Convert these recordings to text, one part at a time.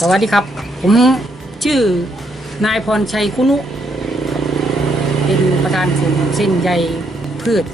สวัสดีครับ ผมชื่อนายพรชัยคุนุ เป็นประธานกลุ่มเส้นใยพืช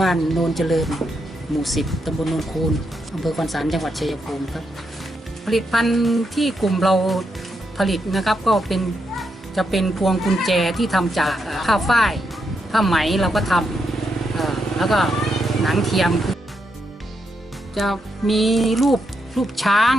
บ้านโนนเจริญ หมู่สิบตำบลโนนคูนอำเภอคอนสารจังหวัดชัยภูมิครับ ผลิตภัณฑ์ที่กลุ่มเราผลิตนะครับก็เป็นจะเป็นพวงกุญแจที่ทำจากเอ่อผ้าฝ้ายผ้าไหมเราก็ทำแล้วก็หนังเทียม จะมีรูปรูปช้าง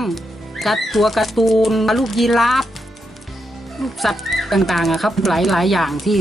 การ์ตัวการ์ตูนรูปยีราฟรูปสัตว์ต่างๆอะครับ หลายๆ อย่างที่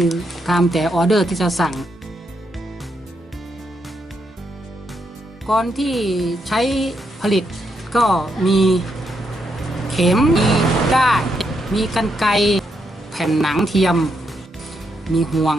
ทำแต่ออเดอร์ที่จะสั่ง ก่อนที่ใช้ผลิตก็มีเข็ม มีด้ายมีกันไกแผ่นหนังเทียม มีห่วง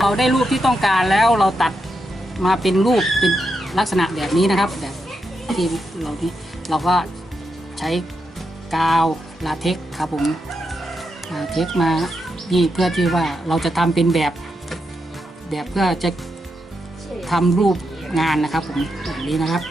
เราได้รูปที่ต้องการแล้วเราตัดมาเป็นรูปเป็นลักษณะแบบนี้นะครับ แบบที่เรานี้เราก็ใช้กาวลาเท็กครับผมลาเท็กมานี่เพื่อที่ว่าเราจะทำเป็นแบบแบบเพื่อจะทำรูปงานนะครับผมแบบนี้นะครับ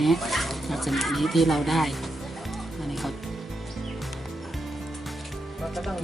นี้ลักษณะนี้ที่เราได้อันนี้เขาก็ต้อง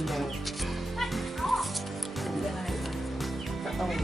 ต้องมี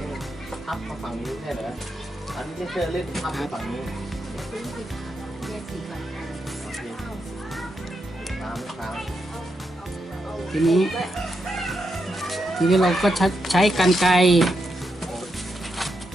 พับมาฝั่งนี้ใช่เหรออันนี้เล่นเล่นพับมาฝั่งนี้โอเคตามตามทีนี้ ทีนี้เราก็ใช้ใชกันไกร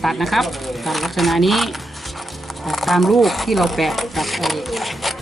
ตัดนะครับตัดลักษณะนี้ตัดตามรูปที่เราแปะกับไอ้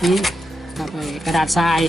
นี้กับไอ้กระดาษทราย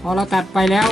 พอเราตัดไปแล้ว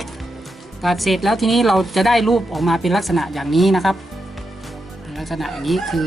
ตัดเสร็จแล้วทีนี้เราจะได้รูปออกมาเป็นลักษณะอย่างนี้นะครับ ษณะอย่างนี้คือ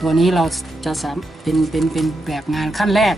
ตัวนี้เราจะสามเป็นเป็นเป็นแบบงานขั้นแรก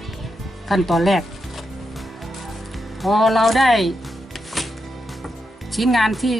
ขั้นตอนแรก พอเราได้ชิ้นงานที่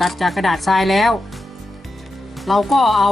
ตัดจากกระดาษทรายแล้ว เราก็เอา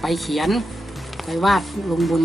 ไปเขียนไปวาดลงบน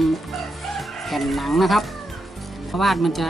แผ่นหนังนะครับเพราะวาดมันจะ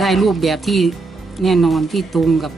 ได้รูปแบบที่แน่นอนที่ตรงกับ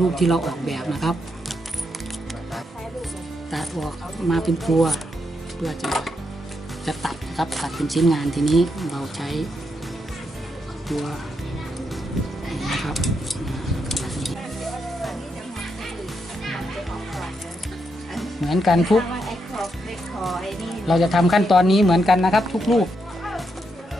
รูปที่เราออกแบบนะครับ ตัดออกมาเป็นตัว เพื่อจะจะตัดนะครับตัดเป็นชิ้นงานทีนี้เราใช้ตัวนะครับเหมือนกันทุก เราจะทำขั้นตอนนี้เหมือนกันนะครับ ทุกลูก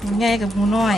หูใหญ่กับหูน้อย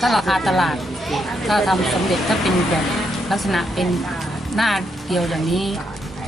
ถ้าราคาตลาด ถ้าทำสำเร็จถ้าเป็นแบบลักษณะเป็นหน้าเดียวอย่างนี้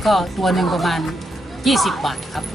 ก็ตัวหนึ่งประมาณ 20 บาทครับ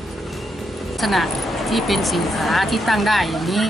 ลักษณะที่เป็นสีขาที่ตั้งได้อย่างนี้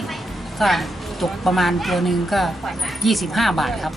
ก็ตกประมาณตัวหนึ่งก็ 25 บาทครับ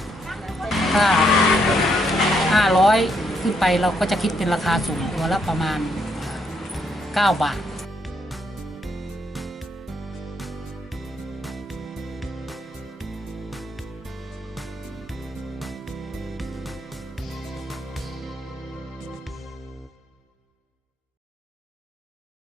ถ้า 500 ขึ้นไปเราก็จะคิดเป็นราคาสูงตัวละประมาณ 9 บาท